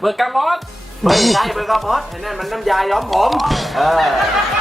เบอร์กามอสไม่ใช่เบอร์กาพอสไอ้นั่นมันน้ำยาย้อมผมเออ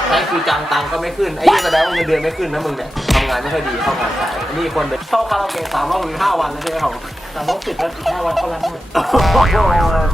ใช้คือจังตังก็ไม่ขึ้น ไอ้ยี่แสดงว่าเงินเดือนไม่ขึ้นนะมึงเนี่ยทำงานไม่ค่อยดีเข้างานสายอันนี่คนเดินเข้าคาราโอเกะสามร้อยหรือห้าวันแล้วใช่ไหมครับสามร้อยสิบแล้วห้าวันเขารับหมดโอ้โห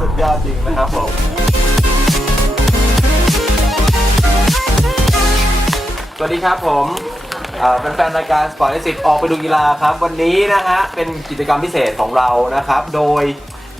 สุดยอดจริงนะครับผมสวัสดีครับผมเอ่อเป็นแฟนรายการสปอร์ตสิออกไปดูกีฬาครับ วันนี้นะฮะเป็นกิจกรรมพิเศษของเรานะครับ โดย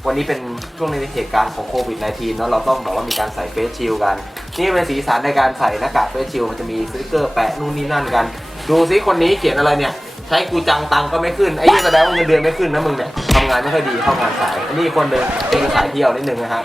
วันนี้เป็นช่วงในเหตุการณ์ของโควิด -19 เนอะเราต้องแบบว่ามีการใส่เฟสชิลกัน นี่เป็นสีสันในการใส่หน้ากากเฟสชิลมันจะมีสติกเกอร์แปะนู่นนี่นั่นกัน ดูซิคนนี้เขียนอะไรเนี่ย ใช้กูจังตังก็ไม่ขึ้น ไอ้ยี่แสดงว่าเงินเดือนไม่ขึ้นนะมึงเนี่ยทำงานไม่ค่อยดีเข้างานสายอันนี้คนเดินเป็นสายเที่ยวนิดนึงนะฮะ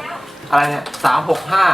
อะไรเนี่ยสามหกห้า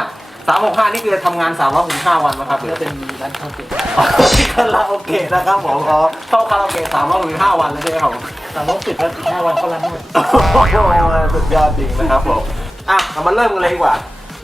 สามหกห้านี่คือทำงานสามร้อยหกสิบห้าวันนะครับหรือก็เป็นร้านข้าวเกะที่คาราโอเกะนะครับผมอ๋อเข้าคาราโอเกะสามร้อยหกสิบห้าวันแล้วใช่ไหมครับผมสามร้อยสิบแล้วห้าวันเขารับหมดโอ้โหสุดยอดจริงนะครับผมอะเรามาเริ่มกันเลยดีกว่า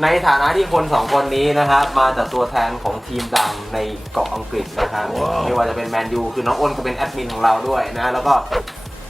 ในฐานะที่คนสองคนนี้นะครับมาจากตัวแทนของทีมดังในเกาะอังกฤษนะครับไม่ว่าจะเป็นแมนยูคือน้องอ้นก็เป็นแอดมินของเราด้วยนะแล้วก็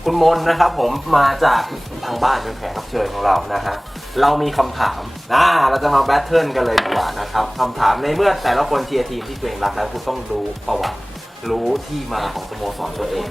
คุณมนนะครับผมมาจากทางบ้านเป็นแขกรับเชิญของเรานะฮะ เรามีคำถามนะเราจะมาแบทเทิลกันเลยดีกว่านะครับคำถามในเมื่อแต่ละคนเชียร์ทีมที่ตัวเองรักแล้วคุณต้องรู้ประวัติรู้ที่มาของสโมสรตัวเอง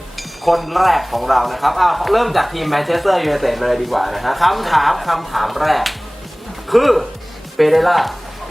คนแรกของเรานะครับอะเริ่มจากทีมแมนเชสเตอร์ยูไนเต็ดเลยดีกว่านะฮะคำถามคำถามแรก คือเปเรล่า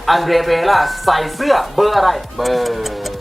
อันเดรเปเรล่าใส่เสื้อเบอร์อะไร เบอร์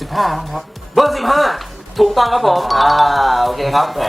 สิบห้าครับ เบอร์ 15 ถูกต้องครับผม อ่า โอเคครับแหม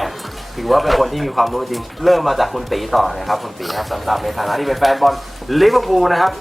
ถือว่าเป็นคนที่มีความรู้จริง เริ่มมาจากคุณตีต่อนะครับคุณตีครับสำหรับในฐานะที่เป็นแฟนบอลลิเวอร์พูลนะครับ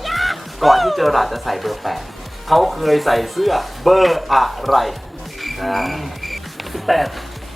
ก่อนที่เจอราร์ดจะใส่เบอร์8เขาเคยใส่เสื้อเบอร์อะไรอ่าสิบแปด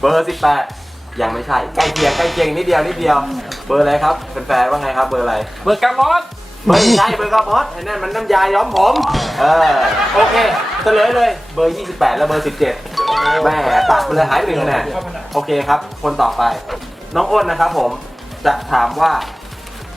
เบอร์18ยังไม่ใช่ใกล้เคียงใกล้เคียงนิดเดียวนิดเดียว เบอร์อะไรครับเป็นแฟนว่าไงครับเบอร์อะไร เบอร์กามอสไม่ใช่เบอร์กาพอสไอ้นั่นมันน้ำยาย้อมผม เออ โอเคเฉลยเลย เบอร์ 28 และเบอร์ 17 แม่ตัดไปเลยหายไปหนึ่งคะแนนโอเคครับ คนต่อไป น้องอ้นนะครับผมจะถามว่า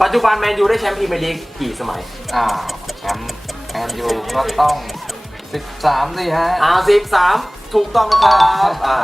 ปัจจุบันแมนยูได้แชมป์พรีเมียร์ลีกกี่สมัยอ้าวแชมป์แมนยูก็ต้องสิบสามสิฮะ อ่า13ถูกต้องนะครับอ่า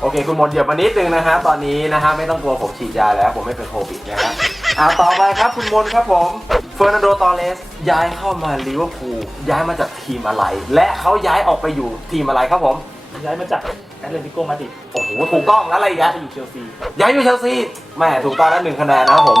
โอเค คุณมนต์เดี๋ยวมานิดนึงนะฮะตอนนี้นะฮะไม่ต้องกลัวผมฉีดยาแล้ว ผมไม่เป็นโควิดนะฮะอ่าต่อไปครับคุณมนต์ครับผมเฟอร์นันโดตอเรสย้ายเข้ามาลิเวอร์พูลย้ายมาจากทีมอะไร และเขาย้ายออกไปอยู่ทีมอะไรครับผม ย้ายมาจากแอตเลติโกมาดริดโอ้โหถูกต้องแล้วอะไรอีกย้ายอะไปอยู่เชลซีย้ายอยู่เชลซีแม่ถูกต้องแล้วหนึ่งคะแนนนะครับผม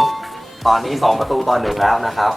ตอนนี้ 2 ประตูต่อหนึ่งแล้วนะครับ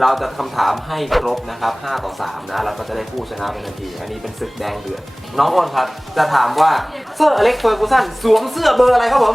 เราจะคำถามให้ครบนะครับ5ต่อ3นะเราก็จะได้ผู้ชนะเป็นทันที อันนี้เป็นศึกแดงเดือดน้องอ้นครับ จะถามว่าเซอร์อเล็กซ์เฟอร์กูสันสวมเสื้อเบอร์อะไรครับผม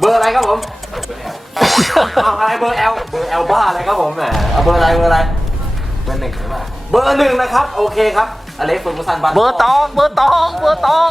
เบอร์อะไรครับผมเอาอะไรเบอร์ L เบอร์ L บ้าอะไรครับผมแหมเอาเบอร์อะไรเบอร์อะไร เบอร์หนึ่งหรือเปล่า เบอร์หนึ่งนะครับ โอเคครับอเล็กซ์เฟอร์กูสันบ้านเบอร์ตอง เบอร์ตอง เบอร์ตอง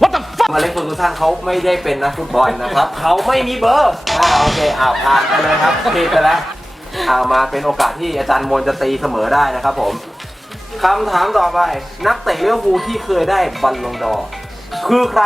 What the fuck อเล็กซ์เฟอร์กูสันเขาไม่ได้เป็นนักฟุตบอลนะครับ เขาไม่มีเบอร์อ่าโอเคอ่าผ่านไปเลยครับผิดไปแล้วเอามาเป็นโอกาสที่อาจารย์มนจะตีเสมอได้นะครับผมคำถามต่อไป นักเตะลิเวอร์พูลที่เคยได้บอลลงดอร์คือใคร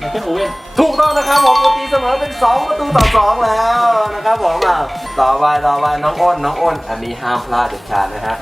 ไมเคิลโอเว่นถูกต้องนะครับผมตีเสมอเป็น 2 ประตูต่อ 2 แล้วนะครับผมอะต่อไปต่อไปน้องอ้นน้องอ้น อันนี้ห้ามพลาดเด็ดขาดนะฮะ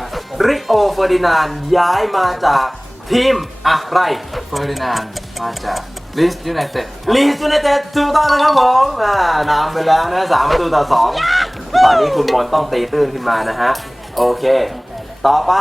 ริโอเฟอร์ดินานด์ย้ายมาจากทีมอะไรเฟอร์ดินานด์มาจากลิสยูไนเต็ดลีสยูไนเต็ดถูกต้องนะครับผมอ่านำไปแล้วนะสามประตูต่อ2ตอนนี้คุณมนต้องตีตื้นขึ้นมานะฮะ โอเค ต่อไป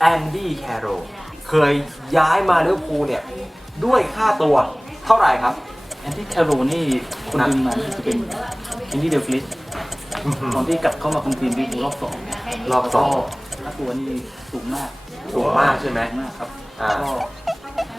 แอนดี้แคโรเคยย้ายมาลิเวอร์พูลเนี่ย ด้วยค่าตัว เท่าไหร่ครับ แอนที่แคโรนี่คนดึงมานี่จะเป็นคินดี้เดลฟลิสตอนที่กลับเข้ามาคุมทีมลิเวอร์พูลรอบสองรอบสองค่าตัวนี่สูงมากสูงมากใช่ไหม สูงมากครับอ่า ก็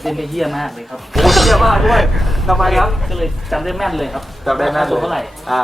เล่นได้เยี่ยมากเลยครับโอ้เยี่ยมมากด้วยทำไมครับก็เลยจำได้แม่นเลยครับจำได้แม่นค่าตัวเท่าไหร่อ่า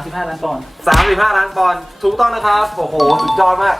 35ล้านปอนด์สามสิบห้าล้านปอนด์ถูกต้องนะครับ โอ้โห สุดยอดมาก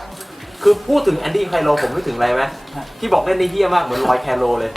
คือพูดถึงแอนดี้ไคโลผมนึกถึงอะไรไหมที่บอกเล่นได้เฮี้ยมากเหมือนลอยแคโรเลย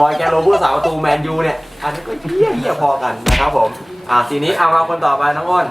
ลอยแคโรผู้สาประตูแมนยูเนี่ย อันนี้ก็เฮี้ยเฮี้ยพอกันนะครับผม อ่าทีนี้เอามาคนต่อไปน้องอ้น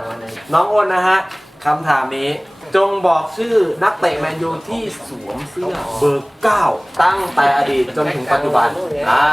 น้องอ้นนะฮะคำถามนี้ จงบอกชื่อนักเตะแมนยูที่สวมเสื้อเบอร์9ตั้งแต่อดีตจนถึงปัจจุบัน อ่า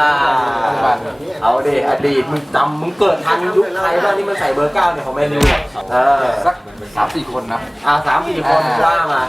เอาดิอดีตมึงจำมึงเกิดทันยุคใครบ้างที่มันใส่เบอร์9เนี่ยของแมนยูอะเออสักสามสี่คนนะอ่าสามสี่คนอ่าว่ามา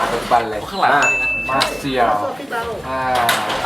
ปัจจุบันเลย ข้างหลังอ่ามาเซียลอ่า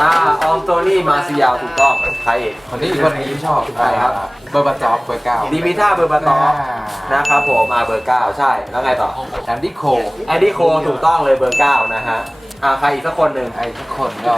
อ่าอองโตนี่มาซิยาวถูกต้องใครอีกคนนี้อีกคนหนึงที่ชอบใครครับเบอร์บาจอบเบอร์เก้าดิมิท่าเบอร์บาตอฟอ่านะครับผมมาเบอร์เก้าใช่แล้วไงต่อแอนดี้โคแอดดี้โคถูกต้องเลยเบอร์เก้านะฮะ อ่าใครอีกสักคนหนึ่งไอ้ทุกคนก็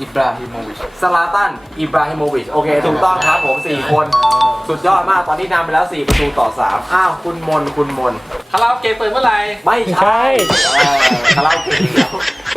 อิบราฮิโมวิชสลาตันอิบราฮิโมวิชโอเค ถูกต้องครับผม 4 คน สุดยอดมากตอนนี้นำไปแล้ว 4 ประตูต่อ 3 อ้าว คุณมนคุณมนคาราโอเกะเปิดเมื่อไหร่ไม่ใช่เออคาราโอเกะ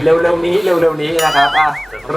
เดี๋ยวเร็วๆนี้เร็วๆนี้นะครับอะ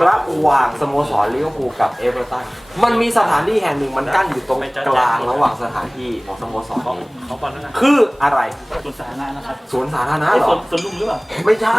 ระหว่างสโมสรลิเวอร์พูลกับเอเวอร์ตันมันมีสถานที่แห่งหนึ่งมันกั้นอยู่ตรงกลางระหว่างสถานที่ของสโมสรนี้เขาบอลนั่นนะคืออะไรส่วนสาธารณะนะครับสวนสาธารณะไอ้เหรส่วอนส่วนลุมหรือเปล่า ไม่ใช่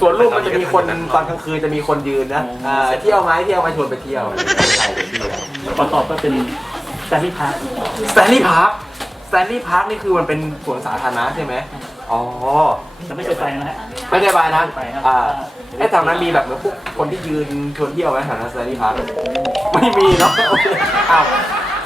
สวนลุมมันจะมีคนตอนกลางคืนจะมีคนยืนนะอ่าเที่ยวไหมเที่ยวไหมชวนไปเที่ยวไม่ใช่ไปเที่ยวขอตอบก็เป็นแซนดี้พาร์คสแตนลีย์พาร์คสแตนลีย์พาร์คนี่คือมันเป็นสวนสาธารณะใช่ไหมอ๋อ แต่ไม่เคยไปนะฮะ ไม่ได้ไปนะไม่ไปครับ อ่าไอ้แถวนั้นมีแบบเหมือนพวกคนที่ยืนชวนเที่ยวไหมแถวนั้นสแตนลีย์พาร์คไม่มีเนาะโอเคอ้าว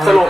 สรุป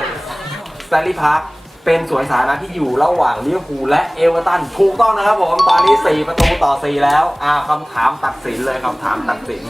สแตนลีย์พาร์ค เป็นสวนสาธารณะที่อยู่ระหว่างลิเวอร์พูลและเอเวอร์ตันถูกต้องนะครับผมตอนนี้ 4 ประตูต่อ 4 แล้วอ่าคำถามตัดสินเลยคำถามตัดสิน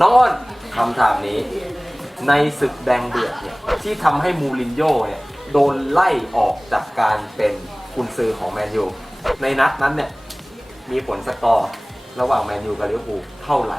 น้องอ้นคำถามนี้ ในศึกแดงเดือดเนี่ยที่ทำให้มูรินโญ่เนี่ยโดนไล่ออกจากการเป็นกุนซือของแมนยูในนัดนั้นเนี่ยมีผลสกอร์ระหว่างแมนยูกับลิเวอร์พูลเท่าไหร่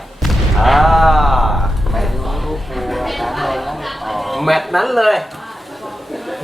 อ่าแมนยูลิเวอร์พูลการโดนไล่ออกแมตช์นั้นเลย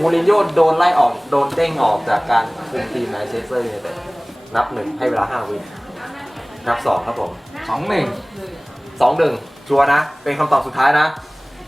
มูรินโญ่โดนไล่ออกโดนเด้งออกจากการคุมทีมแมนเชสเตอร์ยูไนเต็ดนับหนึ่งให้เวลาห้าวินับสองครับผมสองหนึ่งสองหนึ่งชัวร์นะ เป็นคำตอบสุดท้ายนะ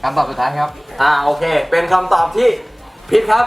คำตอบสุดท้ายครับ อ่าโอเค เป็นคำตอบที่ผิดครับ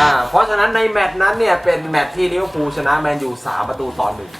อ่าเพราะฉะนั้นในแมตช์นั้นเนี่ยเป็นแมตช์ที่ลิเวอร์พูลชนะแมนยู3ประตูต่อหนึ่ง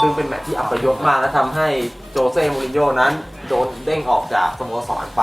ซึ่งเป็นแมตช์ที่อัปยศมากและทำให้โจเซ่มูรินโญ่นั้น โดนเด้งออกจากสโมสรไป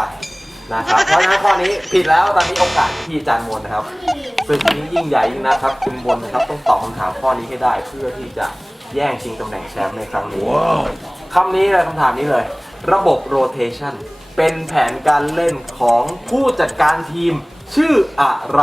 นะครับเพราะฉะนั้นข้อนี้ผิดแล้วตอนนี้โอกาสที่อาจารย์มนนะครับซึ่งนี้ยิ่งใหญ่ยิ่งนะครับคุณมนนะครับต้องตอบคำถามข้อนี้ให้ได้เพื่อที่จะแย่งชิงตำแหน่งแชมป์ในครั้งนี้คำนี้เลยคำถามนี้เลย ระบบโรเ t ชันเป็นแผนการเล่นของผู้จัดการทีมชื่ออะไร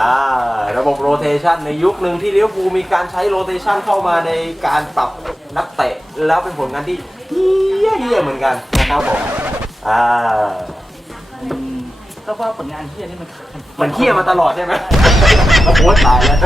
อ่าระบบโรเ t ชันในยุคหนึ่งที่ลิเวอร์พูลมีการใช้โรเ t ชันเข้ามาในการปรับนักเตะ แล้วเป็นผลงานที่เยี่ยเยี่ยเหมือนกันนะครับผมอ่า ก็ว่าผลงานที่อันนี้มันมันเที่ยมาตลอดใช่ไหมโอ้โหตายแล้ว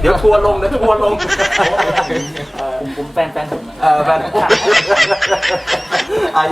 เดี๋ยวทัวร์ลงเดี๋ยวทัวร์ลงผมผมแฟนแฟนผมนะ เออแฟนอะ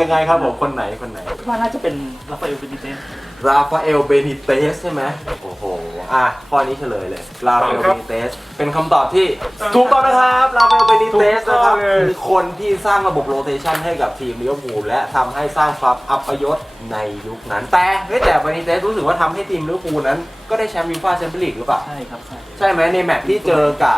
ยังไงครับผมคนไหนคนไหน ว่าน่าจะเป็นราฟาเอลเบนิเตสราฟาเอลเบนิเตสใช่ไหมโอ้โห อะ ข้อนี้เฉลยเลยราฟาเอลเบนิเตสเป็นคำตอบที่ถูกต้องนะครับราฟาเอลเบนิเตสนะครับคือคนที่สร้างระบบโรเตชันให้กับทีมลิเวอร์พูลและทำให้สร้างความอัปยศในยุคนั้น แต่เฮ้ยแต่เบนิเตสรู้สึกว่าทำให้ทีมลิเวอร์พูลนั้นก็ได้แชมป์ยูฟ่าแชมเปี้ยนลีกหรือเปล่า ใช่ครับ ใช่ ใช่ไหมในแมตช์ที่เจอกั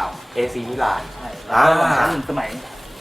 บเอซีมิลาน ใช่แล้วก็ครั้งหนึ่งสมัย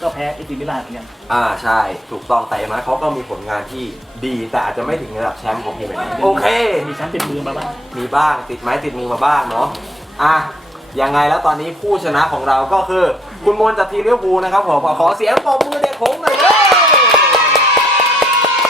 ก็แพ้เอซิมิลานเหมือนกันอ่าใช่ถูกต้องแต่อย่างนั้นเขาก็มีผลงานที่ดีแต่อาจจะไม่ถึงระดับแชมป์ของทีมแมนยูโอเค มีแชมป์ติดมือมาบ้างมีบ้างติดไม้ติดมือมาบ้างเนาะอะยังไงแล้วตอนนี้ผู้ชนะของเราก็คือ คุณมนต์จากทีมลิเวอร์พูลนะครับผมขอเสียงปรบมือเด็กหงส์หน่อยเย้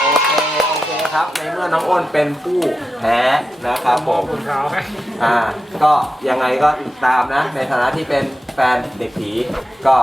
โอเคโอเคครับในเมื่อน้องอ้นเป็นผู้แพ้นะครับผม คุณเขาอ่าก็ยังไงก็ติดตามนะ ในฐานะที่เป็นแฟนเด็กผีก็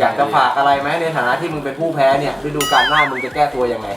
อยากจะฝากอะไรไหมในฐานะที่มึงเป็นผู้แพ้เนี่ยฤดูกาลหน้ามึงจะแก้ตัวยังไง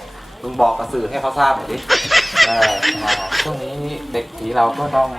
มึงบอกกับสื่อให้เขาทราบหน่อยดิเอออ่าช่วงนี้เด็กผีเราก็ต้อง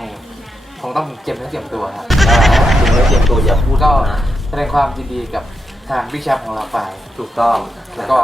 คงต้องเจ็บเนื้อเจ็บตัวครับอ่าถึงไม่เตรียมตัวอย่าพูดก็นะแสดงความยินดีกับทางวิชาของเราไปถูกต้องแล้วก็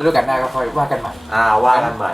เรื่องกันหน้าก็ค่อยว่ากันใหม่ อ่าว่ากันใหม่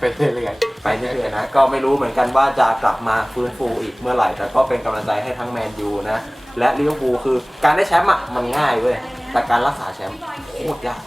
ไปเรื่อยไปเรื่อยๆนะ ก็ไม่รู้เหมือนกันว่าจะกลับมาฟื้นฟูอีกเมื่อไหร่ แต่ก็เป็นกำลังใจให้ทั้งแมนยูนะ และลิเวอร์พูลคือการได้แชมป์อะมันง่ายเว้ย แต่การรักษาแชมป์โคตรยาก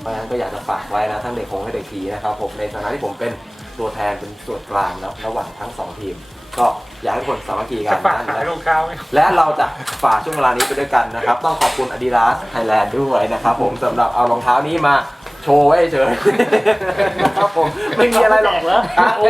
เพราะฉะนั้นก็อยากจะฝากไว้นะทั้งเด็กคงให้เด็กผีนะครับผมในฐานะที่ผมเป็นตัวแทนเป็นส่วนกลางนะระหว่างทั้งสองทีม ก็อยากให้ทุกคนสามัคคีกัจะนฝากนะขายรองเท้าไหมและเราจะฝ่าช่วงเวลานี้ไปด้วยกันนะครับ ต้องขอบคุณ Adidas Thailand ด้วยนะครับผมสำหรับเอารองเท้านี้มาโชว์ไว้เฉยๆนะครับผมไม่มีอะไรหรอกแจกเหรอฮะโอ้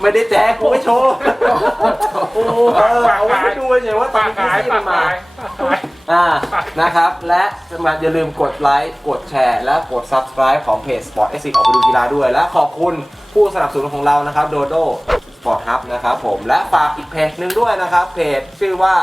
ไม่ได้แจกกูไม่โชว์โอ้เออเอาไว้ให้ดูเฉยๆว่าตอนฝากนี้ขายที่ฝามักนมาขายฝากขายอ่า นะครับ และสมาอย่าลืมกดไลค์กดแชร์ และกด subscribe ของเพจ Sport e x i t ออกไปดูกีฬาด้วย และขอบคุณผู้สนับสนุนของเรานะครับโดโด Sport Hub นะครับผมและฝากอีกเพจหนึ่งด้วยนะครับ เพจชื่อว่า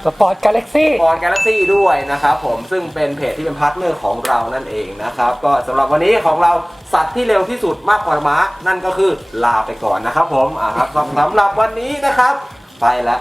โพสปอร์ตกาแล็กซี่ปอนกาแล็กซี่ด้วยนะครับผมซึ่งเป็นเพจที่เป็นพาร์ทเนอร์ของเรานั่นเองนะครับ ก็สำหรับวันนี้ของเราสัตว์ที่เร็วที่สุดมากกว่าม้า นั่นก็คือลาไปก่อนนะครับผมอ่าครับสำหรับวันนี้นะครับ ไปแล้ว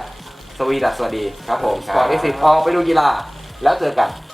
สวีดัสสวัสดีครับผมสปอร์ตเอ็กซิสออกไปดูกีฬา แล้วเจอกัน「